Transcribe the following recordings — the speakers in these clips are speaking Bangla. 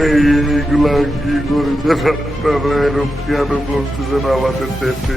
এইগুলা কি করেছেন আপনারা এরকম কেন করতেছেন আমাদের দেশে?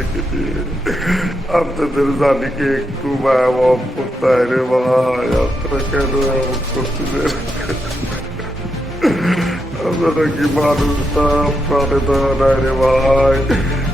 আপনাদের জানিকে একটু মায়া কোথায় রে ভাই, আপনারা কেন এমন করতেছেন? আপনারা কি মানুষ না, প্রাণে নাই রে ভাই।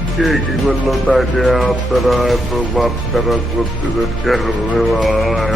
কে কি করল তাই যে আপনারা এত মাস্কারা করতেছেন কেন ভাই?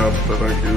আপনারা কিছু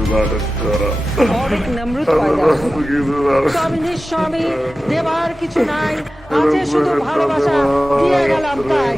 দেবার কিছু নাই আছে শুধু ভালোবাসা দিয়ে গেলাম তাই।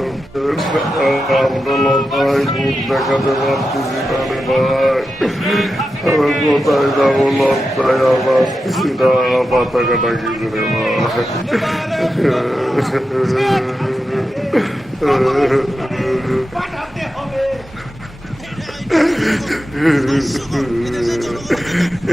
আমরা লতায় মুখ দেখাতে পারতেছি না রে ভাই। আমি কোথায় যাব লতায়? আমার না মাথা কাটা কিছু রে পাঠাতে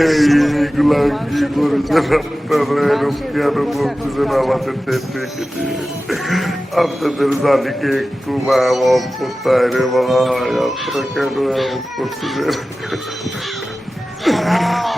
এইগুলা কি আপনারা কেন আমাদের আপনাদের জানিকে একটু মায়া মম কোথায় রে ভাই আপনারা কেন এমন করতেছেন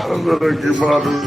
আপনারা কি মানুষ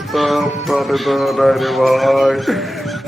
প্রাণে দেওয়া নাই রে ভাই।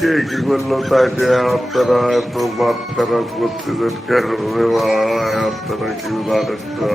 কে কি করল তাই যে আপনারা এত মাত্রা করতেছেন কেন? রে ভাই কি জানেন না?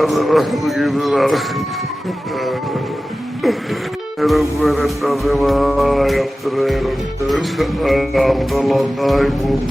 আপনারা কিছু জানেন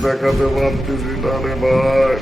দেখাতে পারতেছি না রে ভাই।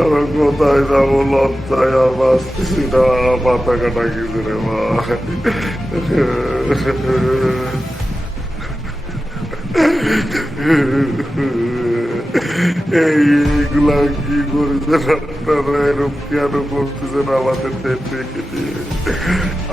আমরা কোথায় যাব? লজ্জায় আর বাঁচতেছি না। মাথা কাটা কিছু রে ভাই। এইগুলা কি করেছেন আপনারা এরকম কেন করতেছেন আমাদের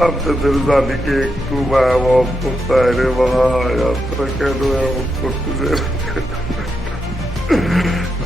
আপনাদের জানিকে একটু মায়া মম কোথায় রে ভাই, আপনারা কেন এমন করতেছেন?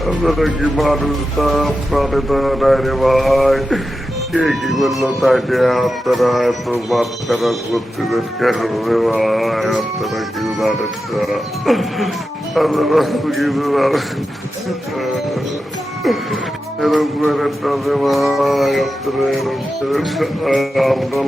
আপনারা কি মানুষ না? প্রাণে নাই রে ভাই। কে কি করল তাই যে আপনারা এত মাত্রা করতেছেন কেন রে ভাই আপনারা কি জানেন না আপনারা কিছু জানেন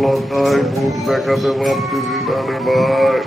লতায় মুখ দেখাতে পারতেছি না রে ভাই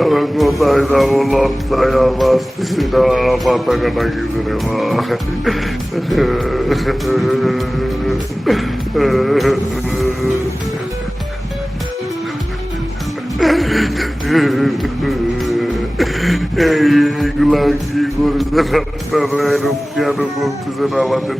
আমরা কোথায় যাব মাথা কাটা কিছু রে এইগুলা কি করেছেন আপনারা এরকম কেন করতেছেন আমাদের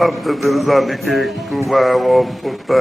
আপনাদের জানিকে একটু মায়া কোথায়